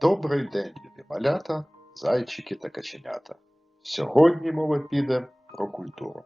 Добрий день, любі малята, зайчики та каченята. Сьогодні мова піде про культуру,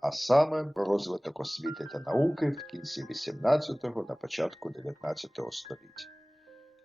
а саме про розвиток освіти та науки в кінці 18-го на початку 19 століття.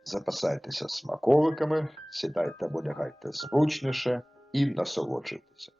Запасайтеся смаковиками, сідайте або лягайте зручніше і насолоджуйтеся.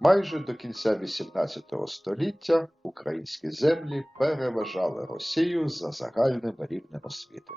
Майже до кінця 18 століття українські землі переважали Росію за загальним рівнем освіти.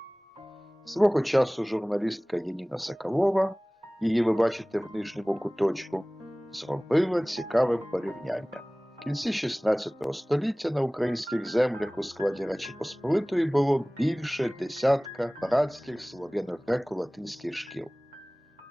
Свого часу журналістка Яніна Соколова, її ви бачите в нижньому куточку, зробила цікаве порівняння. В кінці 16 століття на українських землях у складі Речі Посполитої було більше десятка братських слов'яно-греко-латинських шкіл.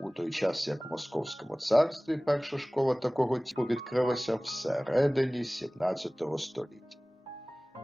У той час, як в Московському царстві перша школа такого типу відкрилася всередині 17 століття.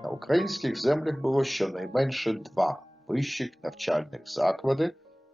На українських землях було щонайменше два вищих навчальних заклади,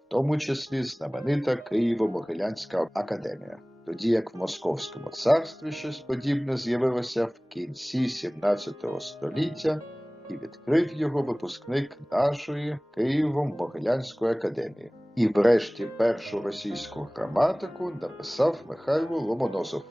в тому числі знаменита Києво-Могилянська академія, тоді як в Московському царстві щось подібне з'явилося в кінці 17 століття і відкрив його випускник нашої Києво-Могилянської академії. І врешті першу російську граматику написав Михайло Ломоносов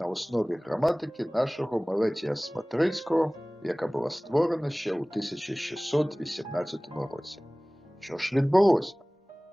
на основі граматики нашого Мелетія Смотрицького, яка була створена ще у 1618 році. Що ж відбулося?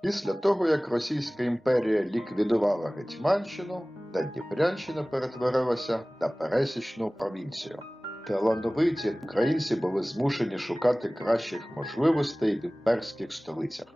Після того, як Російська імперія ліквідувала Гетьманщину, Надніпрянщина перетворилася на пересічну провінцію. Талановиті українці були змушені шукати кращих можливостей в імперських столицях.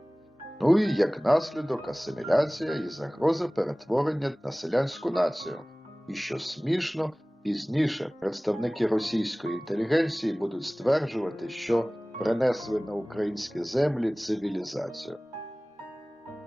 Ну і як наслідок асиміляція і загроза перетворення на селянську націю. І що смішно, пізніше представники російської інтелігенції будуть стверджувати, що принесли на українські землі цивілізацію.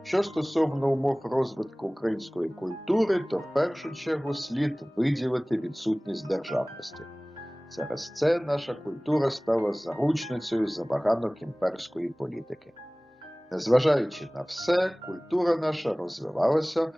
Що стосовно умов розвитку української культури, то в першу чергу слід виділити відсутність державності. Через це наша культура стала заручницею забаганок імперської політики. Незважаючи на все, культура наша розвивалася.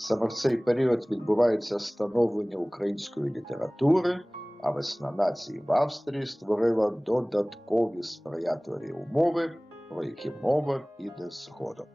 Саме в цей період відбувається становлення української літератури, а весна нації в Австрії створила додаткові сприятливі умови, про які мова піде згодом.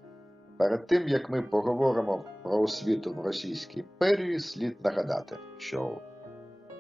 Перед тим як ми поговоримо про освіту в Російській імперії, слід нагадати, що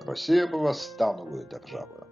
Росія була становою державою,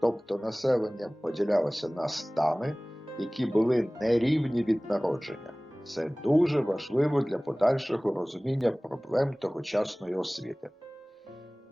тобто населення поділялося на стани, які були нерівні від народження. Це дуже важливо для подальшого розуміння проблем тогочасної освіти.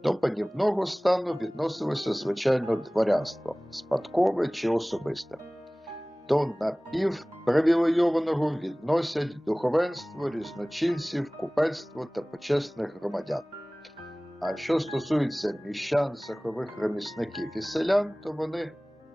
До панівного стану відносилося звичайно дворянство, спадкове чи особисте. До напівпривілейованого відносять духовенство, різночинців, купецтво та почесних громадян. А що стосується міщан, цехових ремісників і селян, то вони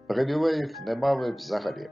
привілеїв не мали взагалі.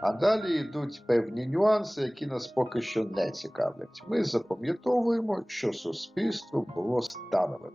А далі йдуть певні нюанси, які нас поки що не цікавлять. Ми запам'ятовуємо, що суспільство було становим.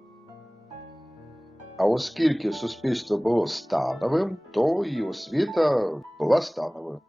А оскільки суспільство було становим, то і освіта була становою.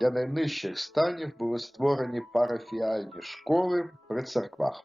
Для найнижчих станів були створені парафіальні школи при церквах.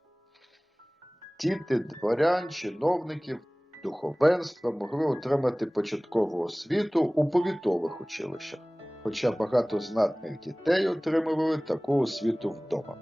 Діти дворян, чиновників, духовенства могли отримати початкову освіту у повітових училищах хоча багато знатних дітей отримували таку освіту вдома.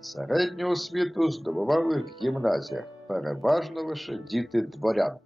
Середню освіту здобували в гімназіях, переважно лише діти дворян,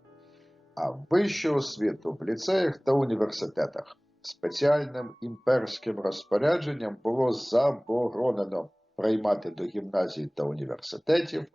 а вищу освіту в ліцеях та університетах. Спеціальним імперським розпорядженням було заборонено приймати до гімназій та університетів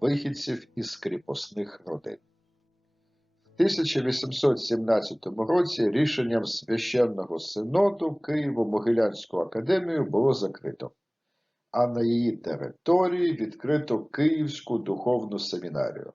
вихідців із кріпосних родин. 1817 році рішенням священного синоду Києво-Могилянську академію було закрито, а на її території відкрито Київську духовну семінарію.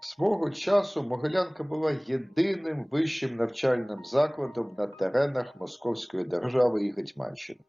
Свого часу Могилянка була єдиним вищим навчальним закладом на теренах Московської держави і Гетьманщини.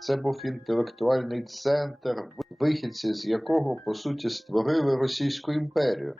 Це був інтелектуальний центр, вихідці з якого по суті створили Російську імперію.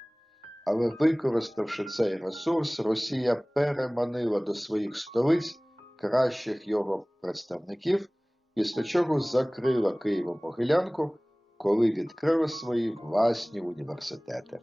Але використавши цей ресурс, Росія переманила до своїх столиць кращих його представників, після чого закрила Києво-Могилянку, коли відкрила свої власні університети.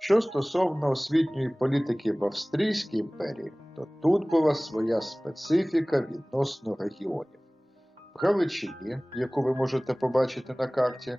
Що стосовно освітньої політики в Австрійській імперії, то тут була своя специфіка відносно регіонів. В Галичині, яку ви можете побачити на карті,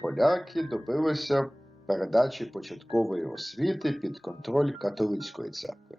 поляки добилися передачі початкової освіти під контроль католицької церкви.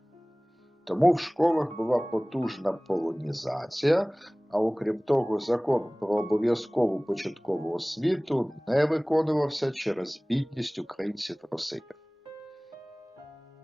Тому в школах була потужна полонізація, а окрім того, закон про обов'язкову початкову освіту не виконувався через бідність українців-росинів.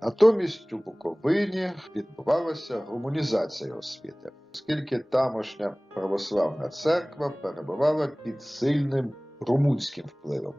Натомість у Буковині відбувалася гуманізація освіти, оскільки тамошня православна церква перебувала під сильним румунським впливом,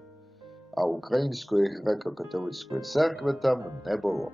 а української греко-католицької церкви там не було.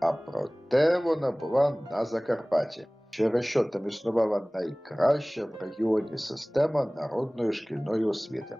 А проте вона була на Закарпатті, через що там існувала найкраща в регіоні система народної шкільної освіти.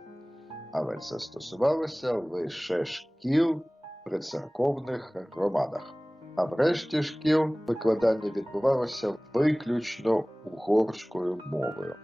Але це стосувалося лише шкіл при церковних громадах. А в решті шкіл викладання відбувалося виключно угорською мовою.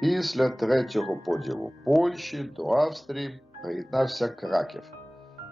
Після третього поділу Польщі до Австрії приєднався Краків.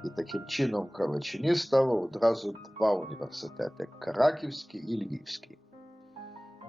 І таким чином в Галичині стало одразу два університети Краківський і Львівський.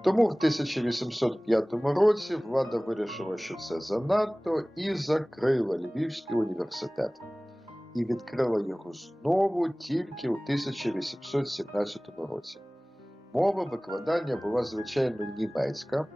Тому в 1805 році влада вирішила, що це занадто, і закрила Львівський університет. І відкрила його знову тільки у 1817 році. Мова викладання була звичайно німецька,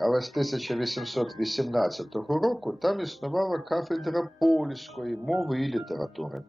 але з 1818 року там існувала кафедра польської мови і літератури.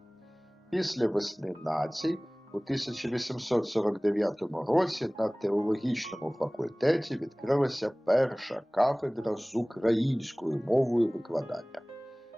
Після весни націй у 1849 році на теологічному факультеті відкрилася перша кафедра з українською мовою викладання.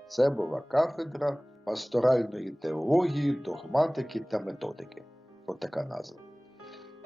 Це була кафедра пасторальної теології, догматики та методики. От така назва.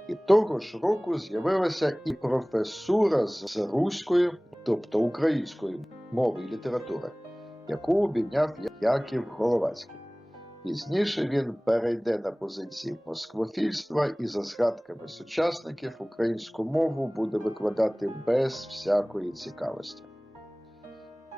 І того ж року з'явилася і професура з руської, тобто української мови і літератури, яку обійняв Яків Головацький. Пізніше він перейде на позиції москвофільства і за згадками сучасників українську мову буде викладати без всякої цікавості.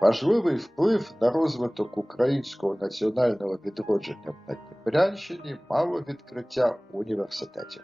Важливий вплив на розвиток українського національного відродження на Дніпрянщині мало відкриття університетів.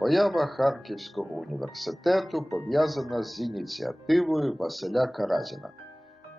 Поява Харківського університету пов'язана з ініціативою Василя Каразіна,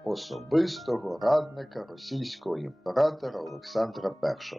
особистого радника російського імператора Олександра І.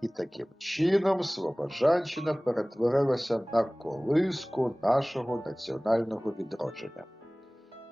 І таким чином Слобожанщина перетворилася на колиску нашого національного відродження.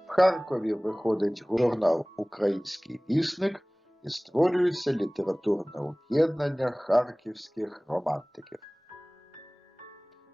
В Харкові виходить журнал Український вісник і створюється літературне об'єднання харківських романтиків.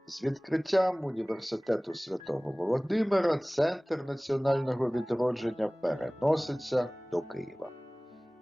З відкриттям університету Святого Володимира центр національного відродження переноситься до Києва.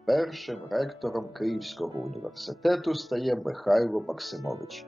Першим ректором Київського університету стає Михайло Максимович,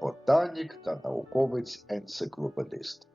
ботанік та науковець-енциклопедист.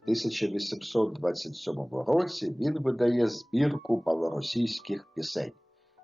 В 1827 році він видає збірку малоросійських пісень,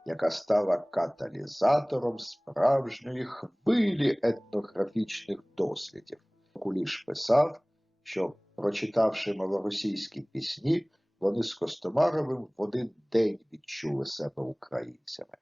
яка стала каталізатором справжньої хвилі етнографічних дослідів. Куліш писав, що, прочитавши малоросійські пісні, вони з Костомаровим в один день відчули себе українцями.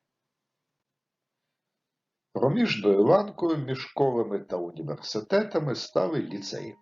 Проміжною ланкою між школами та університетами стали ліцеї.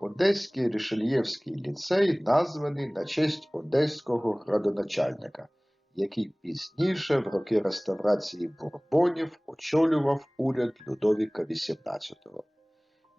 Одеський Рішельєвський ліцей названий на честь одеського градоначальника, який пізніше, в роки реставрації бурбонів, очолював уряд Людовіка XVIII.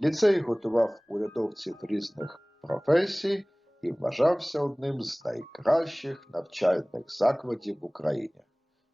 Ліцей готував урядовців різних професій і вважався одним з найкращих навчальних закладів в Україні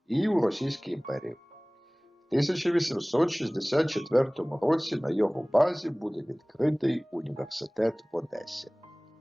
і у Російській імперії. В 1864 році на його базі буде відкритий університет в Одесі.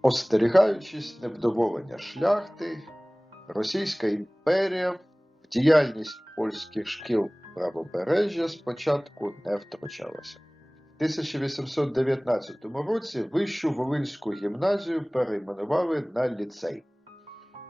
Остерігаючись невдоволення шляхти, Російська імперія в діяльність польських шкіл правобережжя спочатку не втручалася. В 1819 році Вищу Волинську гімназію перейменували на ліцей.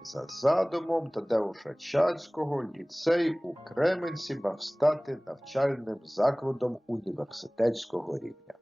За задумом Тадеуша Чацького, ліцей у Кременці мав стати навчальним закладом університетського рівня.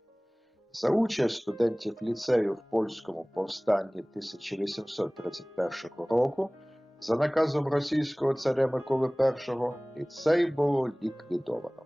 За участь студентів ліцею в польському повстанні 1831 року, за наказом російського царя Миколи І, ліцей було ліквідовано.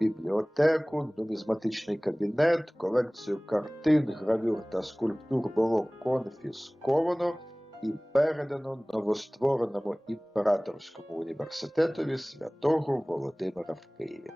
Бібліотеку, нумізматичний кабінет, колекцію картин, гравюр та скульптур було конфісковано і передано новоствореному імператорському університетові святого Володимира в Києві.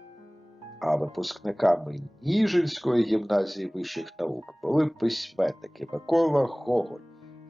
А випускниками Ніжинської гімназії вищих наук були письменники Микола Гоголь,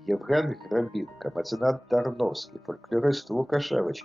Євген Грабінка, меценат Тарновський, фольклорист Лукашевич.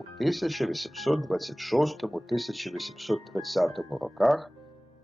У 1826-1830 роках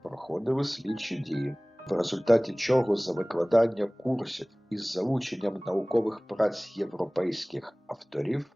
проходили слідчі дії, в результаті чого за викладання курсів із залученням наукових праць європейських авторів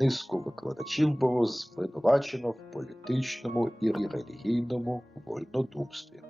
низку викладачів було звинувачено в політичному і релігійному вольнодумстві.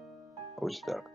Ось так.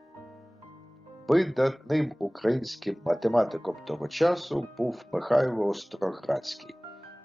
Видатним українським математиком того часу був Михайло Остроградський,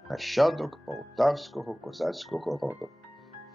нащадок полтавського козацького роду.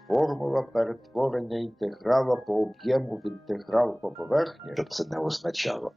Формула перетворення інтеграла по об'єму в інтеграл по поверхні, що це не означало,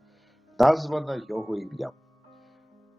названа його ім'ям.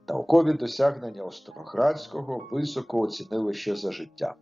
Наукові досягнення Остроградського високо оцінили ще за життя.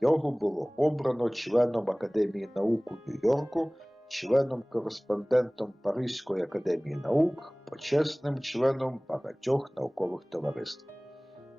Його було обрано членом Академії наук у Нью-Йорку, членом-кореспондентом Паризької академії наук, почесним членом багатьох наукових товариств.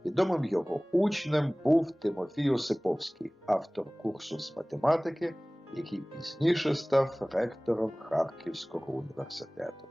Відомим його учнем був Тимофій Осиповський, автор курсу з математики, який пізніше став ректором Харківського університету.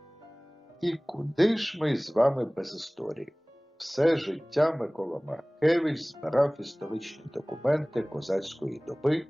І куди ж ми з вами без історії? Все життя Микола Маркевич збирав історичні документи козацької доби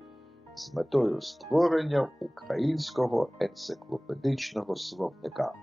з метою створення українського енциклопедичного словника.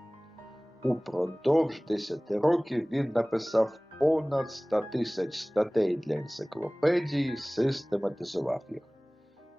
Упродовж 10 років він написав понад 100 тисяч статей для енциклопедії, систематизував їх.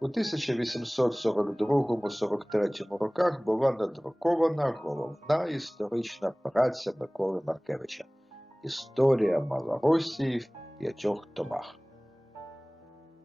У 1842-43 роках була надрукована головна історична праця Миколи Маркевича Історія Малоросії в п'ятьох томах.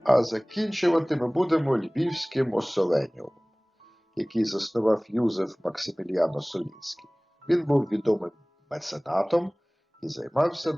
А закінчувати ми будемо львівським Осоленіумом, який заснував Юзеф Максиміліано Солінський. Він був відомим меценатом і займався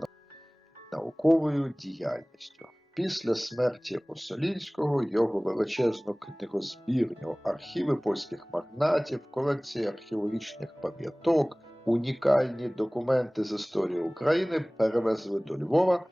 науковою діяльністю. Після смерті Осолінського його величезну книгозбірню, архіви польських магнатів, колекції археологічних пам'яток, унікальні документи з історії України перевезли до Львова,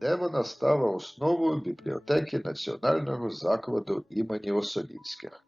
де вона стала основою бібліотеки Національного закладу імені Осолінських.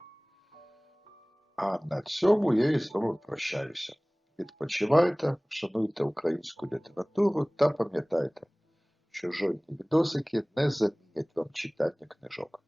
А на цьому я із вами прощаюся. Відпочивайте, шануйте українську літературу та пам'ятайте, що жодні відосики не замінять вам читання книжок.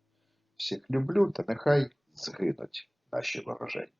Всіх люблю та нехай згинуть наші ворожені.